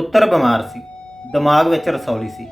ਪੁੱਤਰ ਬਿਮਾਰ ਸੀ, ਦਿਮਾਗ ਵਿੱਚ ਰਸੌਲੀ ਸੀ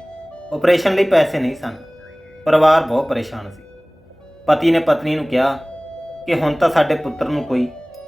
ਆਪਰੇਸ਼ਨ ਲਈ ਪੈਸੇ ਨਹੀਂ ਸਨ, ਪਰਿਵਾਰ ਬਹੁਤ ਪਰੇਸ਼ਾਨ ਸੀ। ਪਤੀ ਨੇ ਪਤਨੀ ਨੂੰ ਕਿਹਾ ਕਿ ਹੁਣ ਤਾਂ ਸਾਡੇ ਪੁੱਤਰ ਨੂੰ ਕੋਈ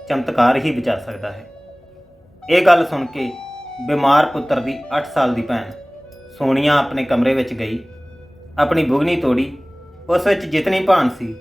ਚਮਤਕਾਰ ਹੀ ਬਚਾ ਸਕਦਾ ਹੈ। ਇਹ ਗੱਲ ਸੁਣ ਕੇ ਬਿਮਾਰ ਪੁੱਤਰ ਦੀ 8 ਸਾਲ ਦੀ ਭੈਣ ਸੋਨੀਆ ਆਪਣੇ ਕਮਰੇ ਵਿੱਚ ਗਈ, ਆਪਣੀ ਬੁਗਨੀ ਤੋੜੀ, ਉਸ ਵਿੱਚ ਜਿਤਨੀ ਭਾਣ ਸੀ,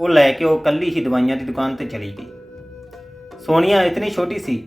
ਉਹ ਲੈ ਕੇ ਉਹ ਕੱਲੀ ਹੀ ਦਵਾਈਆਂ ਦੀ ਦੁਕਾਨ ਤੇ ਚਲੀ ਗਈ। ਸੋਨੀਆ ਇਤਨੀ ਛੋਟੀ ਸੀ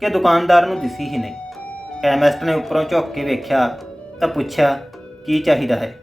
ਕਿ ਦੁਕਾਨਦਾਰ ਨੂੰ ਦਿਸੀ ਹੀ ਨਹੀਂ। ਕੈਮਿਸਟ ਨੇ ਉੱਪਰੋਂ ਝੁੱਕ ਕੇ ਵੇਖਿਆ ਤਾਂ ਪੁੱਛਿਆ, ਕੀ ਚਾਹੀਦਾ ਹੈ?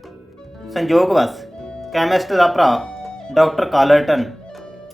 ਸੰਜੋਗਵਸ ਕੈਮਿਸਟ ਦਾ ਭਰਾ, ਡਾਕਟਰ ਕਾਲਰਟਨ,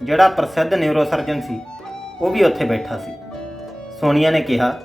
ਜਿਹੜਾ ਪ੍ਰਸਿੱਧ ਨਿਊਰੋਸਰਜਨ ਸੀ, ਉਹ ਵੀ ਉੱਥੇ ਬੈਠਾ ਸੀ। ਸੋਨੀਆ ਨੇ ਕਿਹਾ,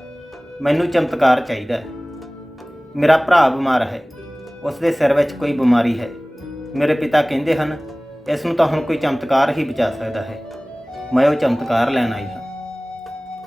ਮੈਨੂੰ ਚਮਤਕਾਰ ਚਾਹੀਦਾ ਹੈ। ਮੇਰਾ ਭਰਾ ਬਿਮਾਰ ਹੈ। ਉਸ ਦੇ ਸਿਰ ਵਿੱਚ ਕੋਈ ਬਿਮਾਰੀ ਹੈ। ਮੇਰੇ ਪਿਤਾ ਕਹਿੰਦੇ ਹਨ, ਇਸ ਨੂੰ ਤਾਂ ਹੁਣ ਕੋਈ ਚਮਤਕਾਰ ਹੀ ਬਚਾ ਸਕਦਾ ਹੈ। ਮੈਂ ਉਹ ਚਮਤਕਾਰ ਲੈਣ ਆਈ ਹਾਂ।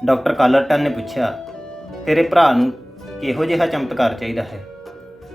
ਡਾਕਟਰ ਕਾਲਰਟਨ ਨੇ ਪੁੱਛਿਆ ਤੇਰੇ ਭਰਾ ਨੂੰ ਕਿਹੋ ਜਿਹਾ ਚਮਤਕਾਰ ਚਾਹੀਦਾ ਹੈ?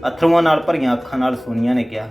ਅਥਰੂਆਂ ਨਾਲ ਭਰੀਆਂ ਅੱਖਾਂ ਨਾਲ ਸੋਨੀਆ ਨੇ ਕਿਹਾ,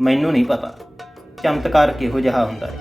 ਮੈਨੂੰ ਨਹੀਂ ਪਤਾ ਚਮਤਕਾਰ ਕਿਹੋ ਜਿਹਾ ਹੁੰਦਾ ਹੈ।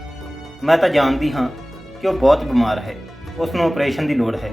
ਮੈਂ ਤਾਂ ਜਾਣਦੀ ਹਾਂ ਕਿ ਉਹ ਬਹੁਤ ਬਿਮਾਰ ਹੈ। ਉਸ ਨੂੰ ਆਪਰੇਸ਼ਨ ਦੀ ਲੋੜ ਹੈ,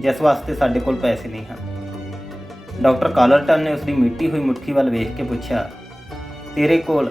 ਜਿਸ ਵਾਸਤੇ ਸਾਡੇ ਕੋਲ ਪੈਸੇ ਨਹੀਂ ਹਨ। ਡਾਕਟਰ ਕਾਲਰਟਨ ਨੇ ਉਸ ਦੀ ਮਿੱਟੀ ਹੋਈ ਮੁੱਠੀ ਵੱਲ ਵੇਖ ਕੇ ਪੁੱਛਿਆ, ਤੇਰੇ ਕੋਲ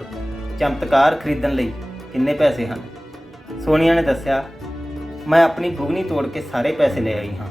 ਚਮਤਕਾਰ ਖਰੀਦਣ ਲਈ ਕਿੰਨੇ ਪੈਸੇ ਹਨ? ਸੋਨੀਆ ਨੇ ਦੱਸਿਆ, ਮੈਂ ਆਪਣੀ ਬੁਗਨੀ ਤੋੜ ਕੇ ਸਾਰੇ ਪੈਸੇ ਲੈ ਆਈ ਹਾਂ।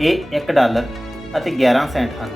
ਇਹ 1 ਡਾਲਰ ਅਤੇ 11 ਸੈਂਟ ਹਨ।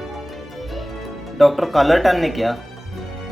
ਡਾਕਟਰ ਕਾਲਰਟਨ ਨੇ ਕਿਹਾ,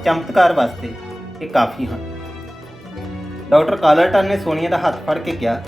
ਚਮਤਕਾਰ ਵਾਸਤੇ ਇਹ ਕਾਫੀ ਹਨ। ਡਾਕਟਰ ਕਾਲਰਟਨ ਨੇ ਸੋਨੀਆ ਦਾ ਹੱਥ ਫੜ ਕੇ ਕਿਹਾ,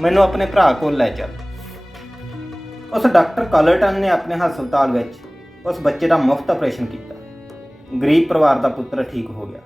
ਮੈਨੂੰ ਆਪਣੇ ਭਰਾ ਕੋਲ ਲੈ ਚੱਲ। ਉਸ ਡਾਕਟਰ ਕਾਲਰਟਨ ਨੇ ਆਪਣੇ ਹਸਪਤਾਲ ਵਿੱਚ ਉਸ ਬੱਚੇ ਦਾ ਮੁਫਤ ਆਪਰੇਸ਼ਨ ਕੀਤਾ। ਗਰੀਬ ਪਰਿਵਾਰ ਦਾ ਪੁੱਤਰ ਠੀਕ ਹੋ ਗਿਆ।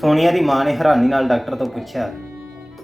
ਸੋਨੀਆ ਦੀ ਮਾਂ ਨੇ ਹੈਰਾਨੀ ਨਾਲ ਡਾਕਟਰ ਤੋਂ ਪੁੱਛਿਆ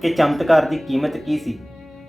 ਕਿ ਚਮਤਕਾਰ ਦੀ ਕੀਮਤ ਕੀ ਸੀ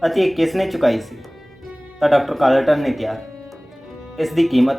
ਅਤੇ ਇਹ ਕਿਸ ਨੇ ਚੁਕਾਈ ਸੀ? ਤਾਂ ਡਾਕਟਰ ਕਾਲਟਨ ਨੇ ਕਿਹਾ। ਇਸ ਦੀ ਕੀਮਤ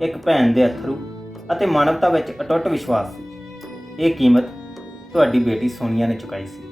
ਇੱਕ ਭੈਣ ਦੇ ਅਥਰੂ ਅਤੇ ਮਾਨਵਤਾ ਵਿੱਚ ਅਟੁੱਟ ਵਿਸ਼ਵਾਸ ਸੀ। ਇਹ ਕੀਮਤ ਤੁਹਾਡੀ ਬੇਟੀ ਸੋਨੀਆ ਨੇ ਚੁਕਾਈ ਸੀ।